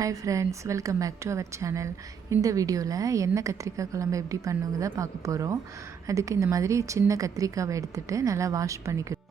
Hi friends welcome back to our channel இந்த வீடியோவில் என்ன கத்திரிக்காய் குழம்பு எப்படி பண்ணுங்க தான் பார்க்க போகிறோம் அதுக்கு இந்த மாதிரி சின்ன கத்திரிக்காவை எடுத்துகிட்டு நல்லா வாஷ் பண்ணிக்கணும்.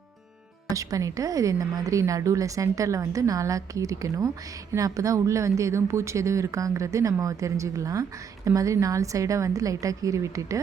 வாஷ் பண்ணிவிட்டு இது இந்த மாதிரி நடுவில் சென்டரில் வந்து நாலாக கீறிக்கணும் ஏன்னா அப்போ தான் உள்ளே வந்து எதுவும் பூச்சி எதுவும் இருக்காங்கிறது நம்ம தெரிஞ்சுக்கலாம். இந்த மாதிரி நாலு சைடாக வந்து லைட்டாக கீறி விட்டுட்டு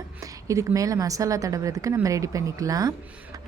இதுக்கு மேலே மசாலா தடவுறதுக்கு நம்ம ரெடி பண்ணிக்கலாம்.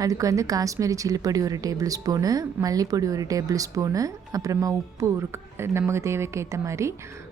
அதுக்கு வந்து காஷ்மீரி சில்லி பொடி ஒரு டேபிள் ஸ்பூனு மல்லிப்பொடி ஒரு டேபிள் ஸ்பூனு அப்புறமா உப்பு ஒரு நமக்கு தேவைக்கு ஏற்ற மாதிரி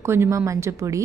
கொஞ்சமாக மஞ்சள் பொடி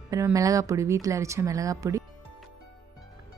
அப்புறமா மிளகாப்பொடி வீட்டில் அரைச்ச மிளகாய் பொடி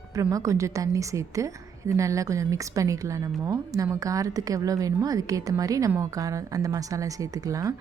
அப்புறமா கொஞ்சம் தண்ணி சேர்த்து இது நல்லா கொஞ்சம் மிக்ஸ் பண்ணிக்கலாம் நம்ம. நம்ம காரத்துக்கு எவ்வளோ வேணுமோ அதுக்கேற்ற மாதிரி நம்ம காரம் அந்த மசாலா சேர்த்துக்கலாம்.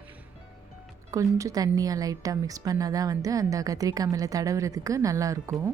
கொஞ்சம் தண்ணியாக லைட்டாக மிக்ஸ் பண்ணால் தான் வந்து அந்த கத்திரிக்காய் மேலே தடவுறதுக்கு நல்லாயிருக்கும்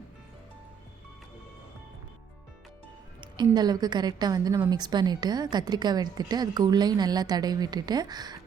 இந்த அளவுக்கு கரெக்டாக வந்து நம்ம மிக்ஸ் பண்ணிவிட்டு கத்திரிக்காய் எடுத்துகிட்டு அதுக்கு உள்ளேயும் நல்லா தடவி விட்டுட்டு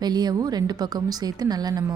வெளியவும் ரெண்டு பக்கமும் சேர்த்து நல்லா நம்ம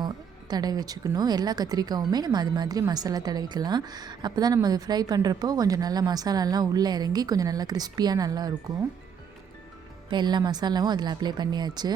தடவி வச்சுக்கணும். எல்லா கத்திரிக்காவுமே நம்ம அது மாதிரி மசாலா தடவிக்கலாம் அப்போ தான் நம்ம அது ஃப்ரை பண்ணுறப்போ கொஞ்சம் நல்லா மசாலாலாம் உள்ளே இறங்கி கொஞ்சம் நல்லா கிறிஸ்பியாக நல்லா இருக்கும். இப்போ எல்லா மசாலாவும் அதில் அப்ளை பண்ணியாச்சு.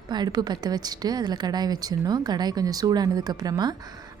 இப்போ அடுப்பு பற்ற வச்சுட்டு அதில் கடாய் வச்சிடணும். கடாய் கொஞ்சம் சூடானதுக்கப்புறமா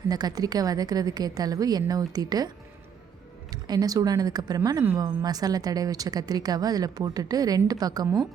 அந்த கத்திரிக்காய் வதக்கிறதுக்கு ஏற்ற அளவு எண்ணெய் ஊற்றிட்டு எண்ணெய் சூடானதுக்கப்புறமா நம்ம மசாலா தடவி வச்ச கத்திரிக்காவை அதில் போட்டுட்டு ரெண்டு பக்கமும்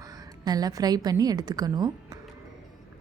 நல்லா ஃப்ரை பண்ணி எடுத்துக்கணும்.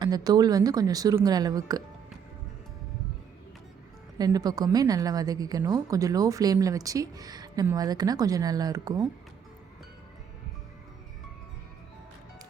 அந்த தோல் வந்து கொஞ்சம் சுருங்குற அளவுக்கு. ரெண்டு பக்கமுமே நல்லா வதக்கிக்கணும். கொஞ்சம் லோ ஃப்ளேமில் வச்சு நம்ம வதக்குனா கொஞ்சம் நல்லாயிருக்கும்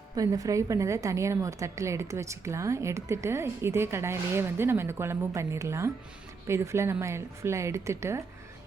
இப்போ இந்த ஃப்ரை பண்ணதை தனியாக நம்ம ஒரு தட்டில் எடுத்து வச்சுக்கலாம். எடுத்துட்டு இதே கடாயிலேயே வந்து நம்ம இந்த குழம்பும் பண்ணிடலாம். இப்போ இது ஃபுல்லாக நம்ம ஃபுல்லாக எடுத்துட்டு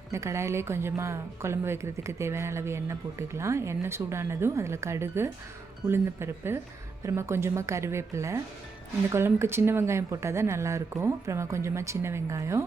இந்த கடாயிலே கொஞ்சமாக குழம்பு வைக்கிறதுக்கு தேவையான அளவு எண்ணெய் போட்டுக்கலாம். எண்ணெய் சூடானதும் அதில் கடுகு உளுந்த பருப்பு அப்புறமா கொஞ்சமாக கருவேப்பிலை. இந்த குழம்புக்கு சின்ன வெங்காயம் போட்டால் தான் நல்லாயிருக்கும். அப்புறமா கொஞ்சமாக சின்ன வெங்காயம்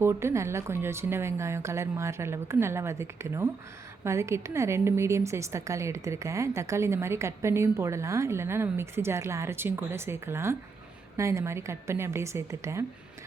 போட்டு நல்லா கொஞ்சம் சின்ன வெங்காயம் கலர் மாறுற அளவுக்கு நல்லா வதக்கிக்கணும். வதக்கிட்டு நான் ரெண்டு மீடியம் சைஸ் தக்காளி எடுத்திருக்கேன். தக்காளி இந்த மாதிரி கட் பண்ணியும் போடலாம். இல்லைனா நம்ம மிக்சி ஜாரில் அரைச்சியும் கூட சேர்க்கலாம். நான் இந்த மாதிரி கட் பண்ணி அப்படியே சேர்த்துட்டேன்.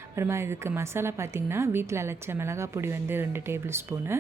அப்புறமா இதுக்கு மசாலா பார்த்திங்கன்னா வீட்டில் அலைச்ச மிளகாய் பொடி வந்து ரெண்டு டேபிள் ஸ்பூனு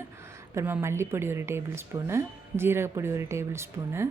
அப்புறமா மல்லிப்பொடி ஒரு டேபிள் ஸ்பூனு ஜீரகப்பொடி ஒரு டேபிள் ஸ்பூனு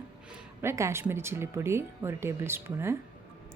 அப்புறம் காஷ்மீரி சில்லி பொடி ஒரு டேபிள் ஸ்பூனு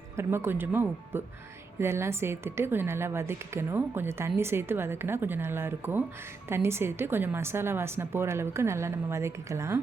அப்புறமா கொஞ்சமாக உப்பு. இதெல்லாம் சேர்த்துட்டு கொஞ்சம் நல்லா வதக்கிக்கணும். கொஞ்சம் தண்ணி சேர்த்து வதக்குனா கொஞ்சம் நல்லாயிருக்கும். தண்ணி சேர்த்துட்டு கொஞ்சம் மசாலா வாசனை போகிற அளவுக்கு நல்லா நம்ம வதக்கிக்கலாம்.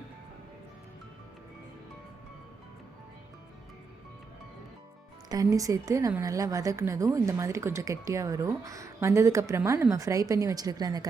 தண்ணி சேர்த்து நம்ம நல்லா வதக்குனதும் இந்த மாதிரி கொஞ்சம் கெட்டியாக வரும். வந்ததுக்கப்புறமா நம்ம ஃப்ரை பண்ணி வச்சுருக்கிற அந்த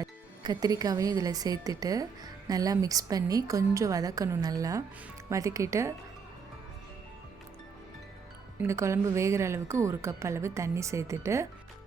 கத்திரிக்காவையும் இதில் சேர்த்துட்டு நல்லா மிக்ஸ் பண்ணி கொஞ்சம் வதக்கணும் நல்லா. வதக்கிட்டு இந்த குழம்பு வேகிற அளவுக்கு ஒரு கப் அளவு தண்ணி சேர்த்துட்டு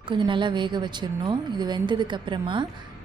கொஞ்சம் நல்லா வேக வச்சிடணும். இது வெந்ததுக்கப்புறமா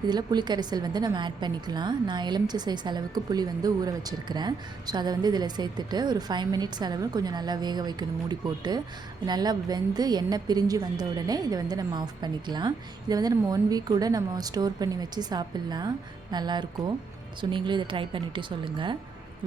இதில் புளிக்கரைசல் வந்து நம்ம ஆட் பண்ணிக்கலாம். நான் எலுமிச்சை சைஸ் அளவுக்கு புளி வந்து ஊற வச்சுருக்கிறேன். ஸோ அதை வந்து இதில் சேர்த்துட்டு ஒரு ஃபைவ் மினிட்ஸ் அளவு கொஞ்சம் நல்லா வேக வைக்கணும் மூடி போட்டு. நல்லா வெந்து எண்ணெய் பிரிஞ்சு வந்த உடனே இதை வந்து நம்ம ஆஃப் பண்ணிக்கலாம். இதை வந்து நம்ம ஒன் வீக் கூட நம்ம ஸ்டோர் பண்ணி வச்சு சாப்பிட்லாம். நல்லாயிருக்கும். ஸோ நீங்களும் இதை ட்ரை பண்ணிவிட்டு சொல்லுங்கள்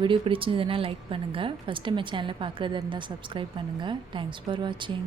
வீடியோ பிடிச்சிருந்ததுன்னா லைக் பண்ணுங்கள் ஃபஸ்ட்டு நம்ம சேனலை பார்க்குறதா இருந்தால் சப்ஸ்கிரைப் பண்ணுங்கள் தேங்க்ஸ் ஃபார் வாட்சிங்